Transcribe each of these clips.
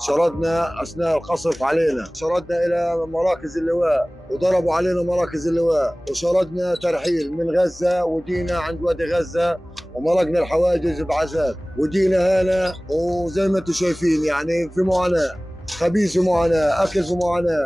شردنا أثناء القصف علينا. شردنا إلى مراكز اللواء وضربوا علينا مراكز اللواء وشردنا ترحيل من غزة ودينا عند وادي غزة ومرقنا الحواجز بعذاب ودينا هنا وزي ما أنتم شايفين يعني في معاناة. خبيث ومعاناه أكل في معاناة.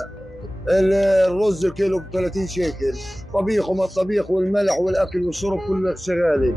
الرز الكيلو ب 30 شيكل. طبيخ وما الطبيخ والملح والأكل والشرب كله شغالي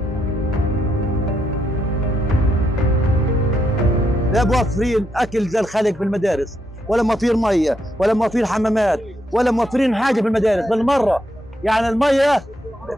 لا موفرين أكل زي الخلق في المدارس ولا موفرين مية ولا موفرين حمامات ولا موفرين حاجة في المدارس بالمرة يعني المية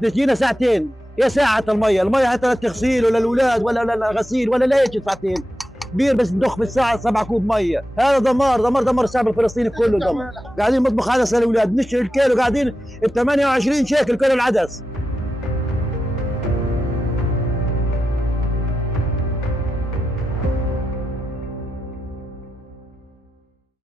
بتجينا ساعتين يا ساعة المية، المية حتى لا تغسيل ولا الأولاد ولا ولا غسيل ولا لا يجي ساعتين. بير بس بضخ بالساعة 7 كوب مية، هذا دمار دمار دمر الشعب الفلسطيني كله دمر. قاعدين مطبخ عدس للأولاد، نشتري الكيلو قاعدين ب 28 شيكل كيلو العدس.